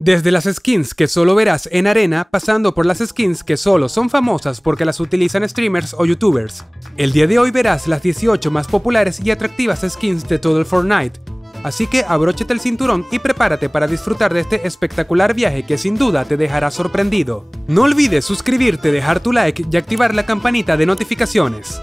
Desde las skins que solo verás en arena, pasando por las skins que solo son famosas porque las utilizan streamers o youtubers. El día de hoy verás las 18 más populares y atractivas skins de todo el Fortnite, así que abróchate el cinturón y prepárate para disfrutar de este espectacular viaje que sin duda te dejará sorprendido. No olvides suscribirte, dejar tu like y activar la campanita de notificaciones.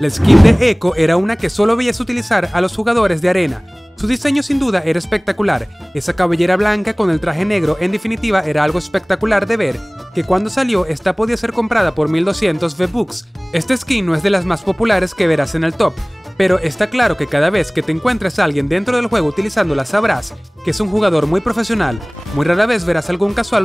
La skin de Echo era una que solo veías utilizar a los jugadores de arena, su diseño sin duda era espectacular, esa cabellera blanca con el traje negro en definitiva era algo espectacular de ver, que cuando salió esta podía ser comprada por 1200 V-Bucks. Esta skin no es de las más populares que verás en el top, pero está claro que cada vez que te encuentres a alguien dentro del juego utilizándola sabrás que es un jugador muy profesional. Muy rara vez verás algún casual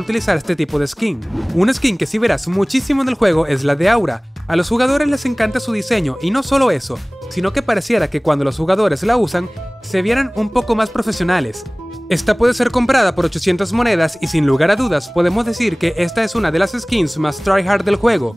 utilizar este tipo de skin. Una skin que sí verás muchísimo en el juego es la de Aura. A los jugadores les encanta su diseño y no solo eso, sino que pareciera que cuando los jugadores la usan, se vieran un poco más profesionales. Esta puede ser comprada por 800 monedas y sin lugar a dudas podemos decir que esta es una de las skins más tryhard del juego.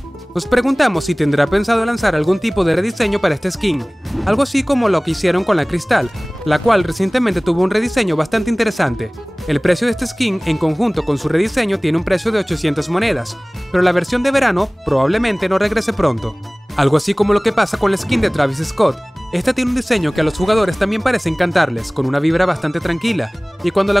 Nos preguntamos si tendrá pensado lanzar algún tipo de rediseño para esta skin, algo así como lo que hicieron con la Cristal, la cual recientemente tuvo un rediseño bastante interesante. El precio de esta skin en conjunto con su rediseño tiene un precio de 800 monedas, pero la versión de verano probablemente no regrese pronto. Algo así como lo que pasa con la skin de Travis Scott. Esta tiene un diseño que a los jugadores también parece encantarles, con una vibra bastante tranquila, y cuando la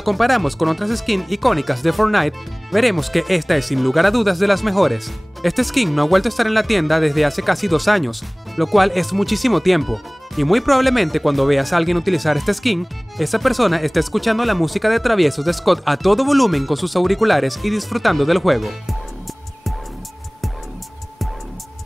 comparamos con otras skins icónicas de Fortnite, veremos que esta es sin lugar a dudas de las mejores. Esta skin no ha vuelto a estar en la tienda desde hace casi dos años, lo cual es muchísimo tiempo, y muy probablemente cuando veas a alguien utilizar esta skin, esa persona está escuchando la música de traviesos de Scott a todo volumen con sus auriculares y disfrutando del juego.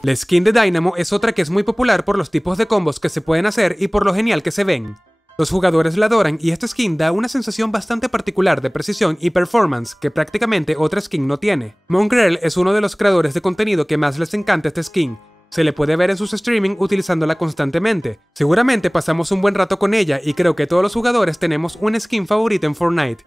La skin de Dynamo es otra que es muy popular por los tipos de combos que se pueden hacer y por lo genial que se ven. Los jugadores la adoran y esta skin da una sensación bastante particular de precisión y performance que prácticamente otra skin no tiene. Mongrel es uno de los creadores de contenido que más les encanta esta skin. Se le puede ver en sus streaming utilizándola constantemente. Seguramente pasamos un buen rato con ella y creo que todos los jugadores tenemos una skin favorita en Fortnite.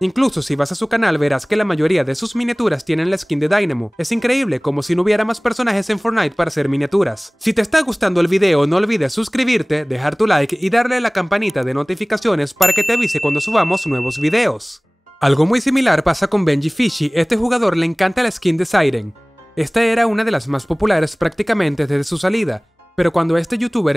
Incluso si vas a su canal verás que la mayoría de sus miniaturas tienen la skin de Dynamo. Es increíble, como si no hubiera más personajes en Fortnite para hacer miniaturas. Si te está gustando el video no olvides suscribirte, dejar tu like y darle a la campanita de notificaciones para que te avise cuando subamos nuevos videos. Algo muy similar pasa con Benji Fishy, este jugador le encanta la skin de Siren. Esta era una de las más populares prácticamente desde su salida, pero cuando este youtuber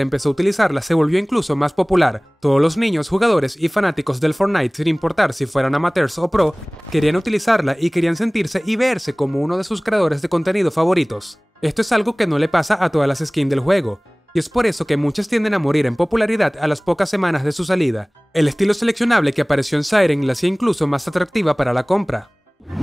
empezó a utilizarla se volvió incluso más popular. Todos los niños, jugadores y fanáticos del Fortnite, sin importar si fueran amateurs o pro, querían utilizarla y querían sentirse y verse como uno de sus creadores de contenido favoritos. Esto es algo que no le pasa a todas las skins del juego, y es por eso que muchas tienden a morir en popularidad a las pocas semanas de su salida. El estilo seleccionable que apareció en Siren la hacía incluso más atractiva para la compra.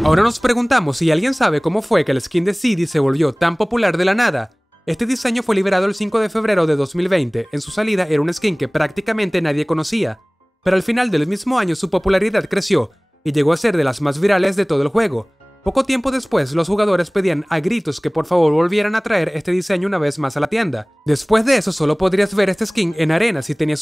Ahora nos preguntamos si alguien sabe cómo fue que el skin de CD se volvió tan popular de la nada, este diseño fue liberado el 5 de febrero de 2020, en su salida era un skin que prácticamente nadie conocía, pero al final del mismo año su popularidad creció y llegó a ser de las más virales de todo el juego. Poco tiempo después, los jugadores pedían a gritos que por favor volvieran a traer este diseño una vez más a la tienda. Después de eso, solo podrías ver este skin en arena si tenías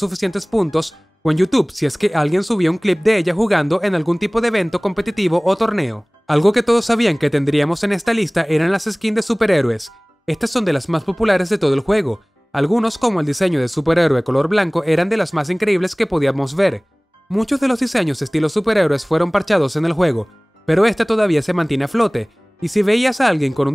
suficientes puntos o en YouTube si es que alguien subía un clip de ella jugando en algún tipo de evento competitivo o torneo. Algo que todos sabían que tendríamos en esta lista eran las skins de superhéroes, estas son de las más populares de todo el juego. Algunos, como el diseño de superhéroe color blanco, eran de las más increíbles que podíamos ver. Muchos de los diseños estilo superhéroes fueron parchados en el juego, pero este todavía se mantiene a flote, y si veías a alguien con un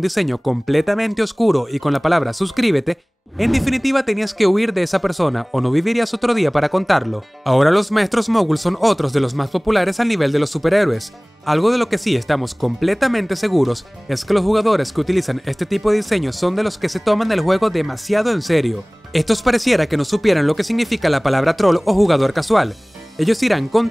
diseño completamente oscuro y con la palabra suscríbete, en definitiva tenías que huir de esa persona o no vivirías otro día para contarlo. Ahora los maestros mogul son otros de los más populares al nivel de los superhéroes, algo de lo que sí estamos completamente seguros es que los jugadores que utilizan este tipo de diseño son de los que se toman el juego demasiado en serio. Estos pareciera que no supieran lo que significa la palabra troll o jugador casual. Ellos irán con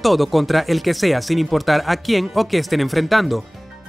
todo contra el que sea sin importar a quién o qué estén enfrentando.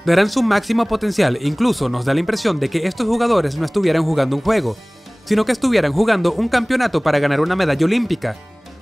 Darán su máximo potencial, incluso nos da la impresión de que estos jugadores no estuvieran jugando un juego, sino que estuvieran jugando un campeonato para ganar una medalla olímpica.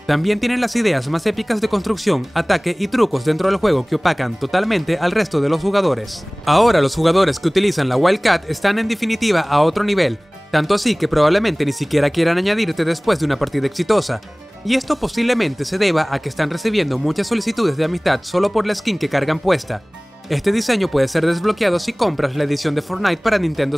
También tienen las ideas más épicas de construcción, ataque y trucos dentro del juego que opacan totalmente al resto de los jugadores. Ahora los jugadores que utilizan la Wildcat están en definitiva a otro nivel, tanto así que probablemente ni siquiera quieran añadirte después de una partida exitosa. Y esto posiblemente se deba a que están recibiendo muchas solicitudes de amistad solo por la skin que cargan puesta. Este diseño puede ser desbloqueado si compras la edición de Fortnite para Nintendo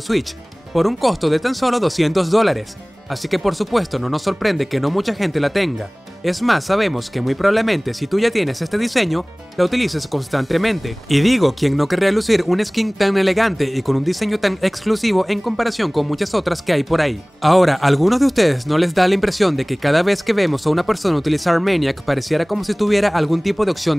Switch, por un costo de tan solo 200 dólares, así que por supuesto no nos sorprende que no mucha gente la tenga. Es más, sabemos que muy probablemente si tú ya tienes este diseño, la utilices constantemente. Y digo, ¿quién no querría lucir un skin tan elegante y con un diseño tan exclusivo en comparación con muchas otras que hay por ahí? Ahora, ¿a algunos de ustedes no les da la impresión de que cada vez que vemos a una persona utilizar Maniac pareciera como si tuviera algún tipo de opción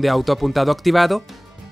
de auto apuntado activado?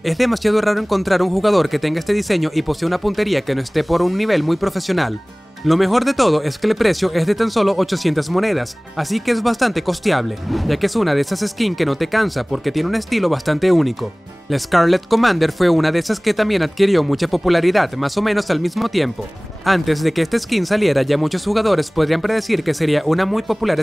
Es demasiado raro encontrar un jugador que tenga este diseño y posee una puntería que no esté por un nivel muy profesional. Lo mejor de todo es que el precio es de tan solo 800 monedas, así que es bastante costeable, ya que es una de esas skins que no te cansa porque tiene un estilo bastante único. La Scarlet Commander fue una de esas que también adquirió mucha popularidad más o menos al mismo tiempo. Antes de que esta skin saliera ya muchos jugadores podrían predecir que sería una muy popular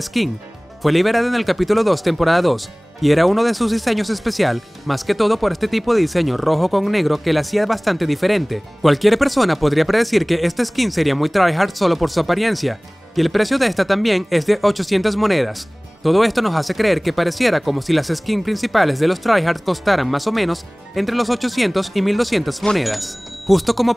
skin, fue liberada en el capítulo 2 temporada 2 y era uno de sus diseños especial, más que todo por este tipo de diseño rojo con negro que la hacía bastante diferente. Cualquier persona podría predecir que esta skin sería muy tryhard solo por su apariencia, y el precio de esta también es de 800 monedas. Todo esto nos hace creer que pareciera como si las skins principales de los tryhard costaran más o menos entre los 800 y 1200 monedas. Justo como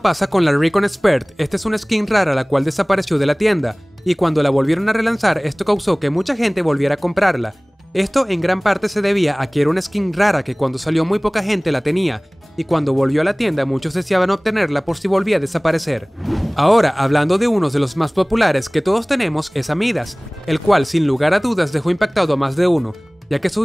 pasa con la Recon Expert, esta es una skin rara la cual desapareció de la tienda, y cuando la volvieron a relanzar esto causó que mucha gente volviera a comprarla. Esto en gran parte se debía a que era una skin rara que cuando salió muy poca gente la tenía, y cuando volvió a la tienda muchos deseaban obtenerla por si volvía a desaparecer. Ahora, hablando de uno de los más populares que todos tenemos es Amidas, el cual sin lugar a dudas dejó impactado a más de uno, ya que su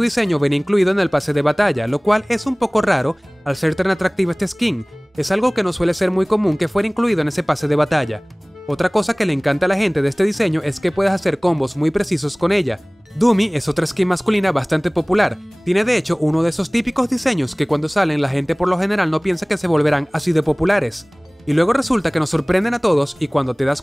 diseño venía incluido en el pase de batalla, lo cual es un poco raro al ser tan atractiva este skin, es algo que no suele ser muy común que fuera incluido en ese pase de batalla. Otra cosa que le encanta a la gente de este diseño es que puedes hacer combos muy precisos con ella. Dumi es otra skin masculina bastante popular, tiene de hecho uno de esos típicos diseños que cuando salen la gente por lo general no piensa que se volverán así de populares. Y luego resulta que nos sorprenden a todos y cuando te das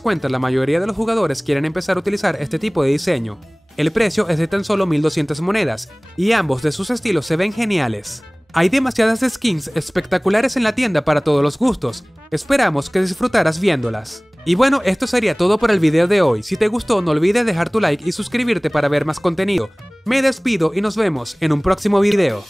cuenta la mayoría de los jugadores quieren empezar a utilizar este tipo de diseño. El precio es de tan solo 1200 monedas, y ambos de sus estilos se ven geniales. Hay demasiadas skins espectaculares en la tienda para todos los gustos, esperamos que disfrutaras viéndolas. Y bueno, esto sería todo por el video de hoy, si te gustó no olvides dejar tu like y suscribirte para ver más contenido. Me despido y nos vemos en un próximo video.